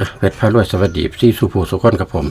อะเพชรพารวยสวัสดีที่สุภูสุขคนกับผม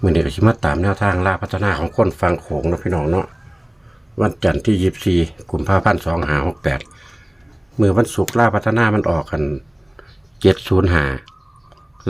มือเด็กชิมาตามแนวทางล่าพัฒนาของคนฟังโขงนะพี่น้องเนาะวันจันทร์ที่ยี่สี่กุมภาพันธ์สองหาหกแปดมือวันศุกร์ล่าพัฒนามันออกกันเจ็ดศูนย์หา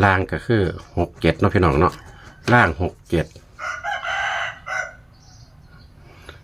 ล่างก็คือหกเจ็ดนะพี่น้องเนาะล่างหกเจ็ด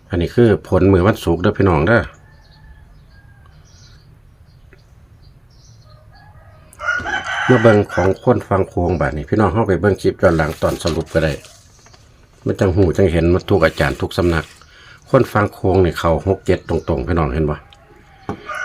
อันนี้คือผลมือวันศุกร์เด้อพี่น้องเด้อ มาเบิ่งของคนฟังโค้งแบาดนี้ พี่น้องเข้าไปเบิ่งคลิปย้อนหลังตอนสรุปก็ได้มันจังหูจังเห็นมาทุกอาจารย์ทุกสำนัก คนฟังโค้งเนี่ยเขาหกเจ็ดตรงๆพี่น้องเห็นบ่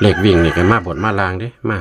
เลขวิ่งนี่ก็มาบทมาลางดิมา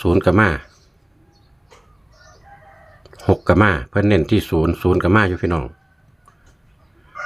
ศูนย์กับมาหกกับมา เพื่อนเน้นที่ศูนย์ศูนย์กับมาอยู่พี่น้อง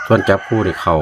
ส่วนจับคู่นี่เขา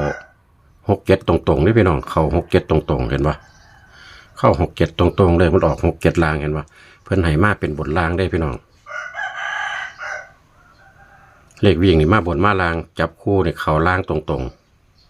หกเจ็ดตรงๆนี่พี่น้องเขาหกเจ็ดตรงๆเห็นบ่เข้าหกเจ็ดตรงๆเลยมันออกหกเจ็ดลางเห็นบ่ เพิ่นให้มาเป็นบทลางได้พี่น้อง เลขวิ่งนี่มาบนมาลาง จับคู่ในเขาล่างตรง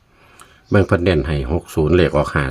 ๆ เบิ่งเพิ่นเด่นให้หกศูนย์เลขออกหา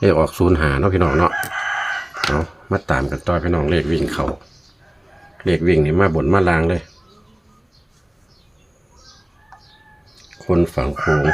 เลขออกศูนย์หาเนาะพี่น้องเนาะเอามาตามกันต่อพี่น้องเลขวิ่งเขาเลขวิ่งนี่มาบนมาลางเลย คนฝั่งโค้ง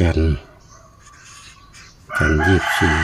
กันกันยี่สี่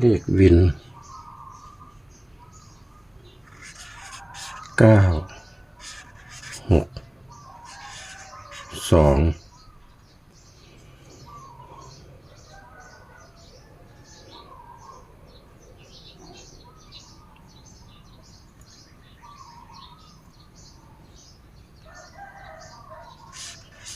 เลขวินเก้าหกสอง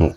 หก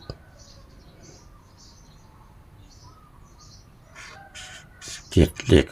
เจ็ดเลข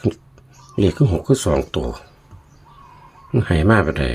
เล็กขคือหกคือสองตัวมันหายมากไปเลย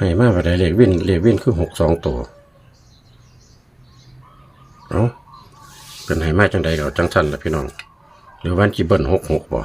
หายมากไปเลยเลขวินเลขวินคือหกสองตัวเอาเป็นหายมากจังใดเราจังสันละพี่น้อง หรือวันจีเบิลหกหกบ่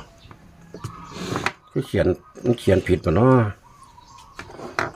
คือเขียนมันเขียนผิดป่ะเนาะ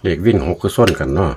เลขวินหกคือส้นกันเนาะ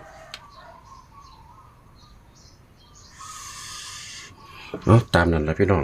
เอาตามนั้นแหละพี่น้อง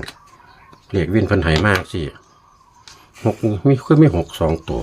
เหล็กวินเพันไหมากสิหกมีคือไม่หกสองตัว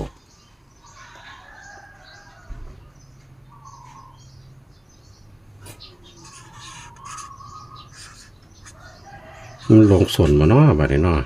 มันลงส่วนมาเนาะบัดนี้เนาะ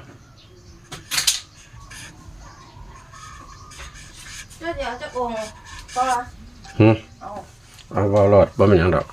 เดี๋ยวเดี๋ยวจะโกงก็หึเอาเอาบอลอดบ่เป็นหยังดอก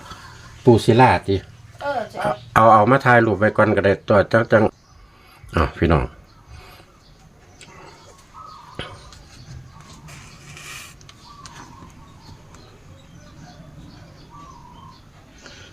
ปูศิลาติเออจะ เอาเอามาถ่ายรูปไว้ก่อนก็ได้ตัวจังจังอ้าวพี่น้อง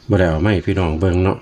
บ่ได้เอาไม่พี่น้องเบิ่งเนาะ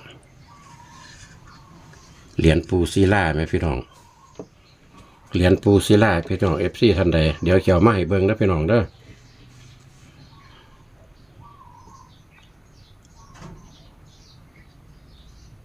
เหรียญปูศิลาไหมพี่น้องเหรียญปูศิลาพี่น้องเอฟซีทันใดเดี๋ยวเขียวมาให้เบิ่งนะพี่น้องเด้อ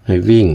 ให้วิ่ง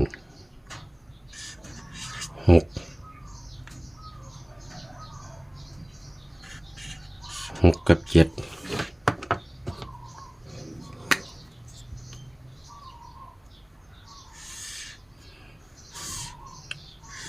หกหกกับเจ็ด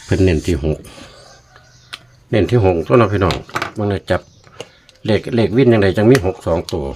เป็นเน้นที่หกเน้นที่หกตัวเน้องพี่น้องมันเลยจับเลขเลขวิ่นยังไงจังมีหกสองตัว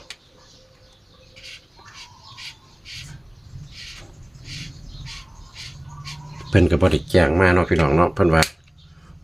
พิ่นก็บ่ได้แจ้งมาเนาะพี่น้องเนาะเพิ่นว่า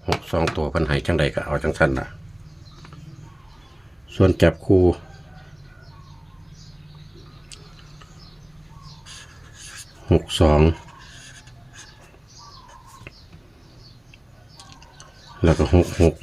หกสองตัวเพิ่นให้จังใดก็เอาจังซั่นล่ะ ส่วนจับคู่หกสองแล้วก็หกหก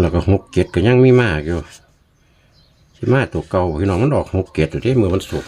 แล้วก็หกเกตก็ยังมีมากอยู่ที่มาตัวเก่าพี่น้องมันออกหกเกตอยู่ที่มือมันสุก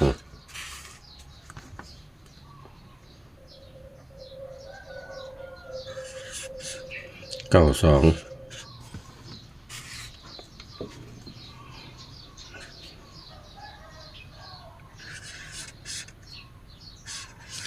เก้าสอง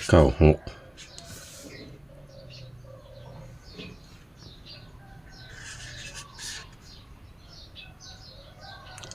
เก้าหก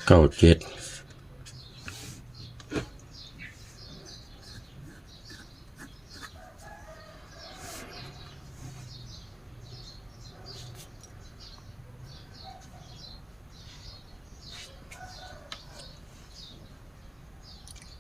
เก้าเจ็ด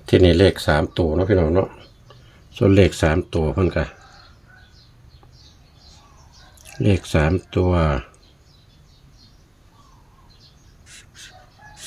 ที่นี่เลขสามตัวเนาะพี่น้องเนาะส่วนเลขสามตัวเพิ่นกะเลขสามตัว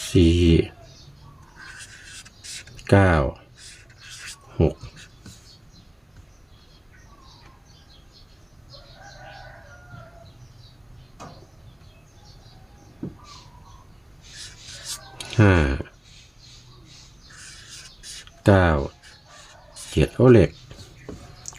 สี่เก้าหกห้า เก้าเจ็ดโอเหล็ก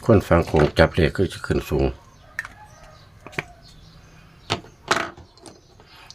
คนฟังคงจับเหล็กก็จะขึ้นสูง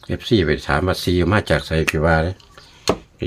เอฟซีไปถามว่าซีมาจากไซพิวาเลย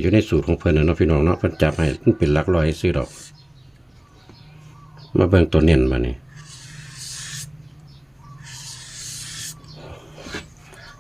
อยู่ในสูตรของเพิ่นนเนะพี่น้องเนาะเพิ่นจับให้มันเป็นหลักร้อยซื้อดอก มาเบิ่งตัวเน้นมานี่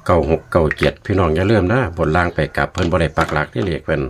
เก้าหกเก้าเจ็ดพี่น้องอย่าลืมนะบนล่างไปกลับ เพิ่นบ่ได้ปักหลักที่เหล็กเพิ่น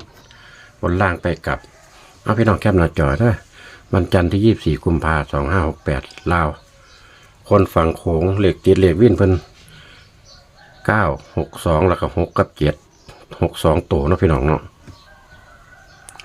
บนล่างไปกลับ เอาพี่น้องแคปหน้าจอเด้อวันจันทร์ที่ยี่สี่กุมภาสองห้าหกแปดลาว คนฝั่งโขงเหล็กติดเหล็กวิ่นเพิ่นเก้าหกสองแล้วก็หกกับเจ็ดหกสองตัวเนาะพี่น้องเนาะ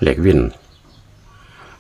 เหล็กวิ่น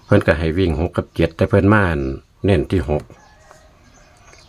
เพิ่นก็ให้วิ่งหกกับเจ็ดแต่เพิ่นม่านเน้นที่หก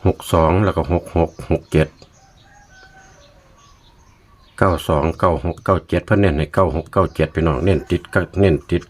หกสองแล้วก็หกหกหกเจ็ดเก้าสองเก้าหกเก้าเจ็ดเพิ่นเน้นให้เก้าหกเก้าเจ็ดพี่น้องเน้นติดก็เน้นติด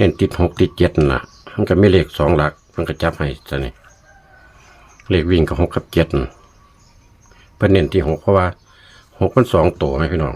เน้นติดหกติดเจ็ดน่ะมันก็ไม่เลขสองหลัก มันก็จับให้ซะนี่เลขวิ่งกับหกกับเจ็ดนั่นเพิ่นเน้นที่หกเพราะว่าหกมันสองตัวไหมพี่น้อง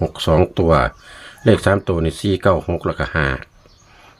หกสองตัว เลขสามตัวนี่สี่เก้าหกแล้วก็ห้า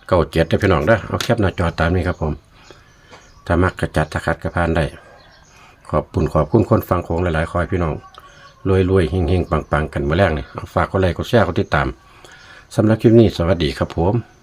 เก้าเจ็ดได้พี่น้องได้เอาแคปหน้าจอตามนี้ครับผมถ้ามักกระจัดถ้าขัดกระพานได้ ขอบคุณขอบคุณคนฟังโขงหลายๆคอยพี่น้อง รวยรวยเฮงเฮงปังปังกันมาแรกเนี่ยฝากกดไลค์กดแชร์กดติดตามสำหรับคลิปนี้สวัสดีครับผม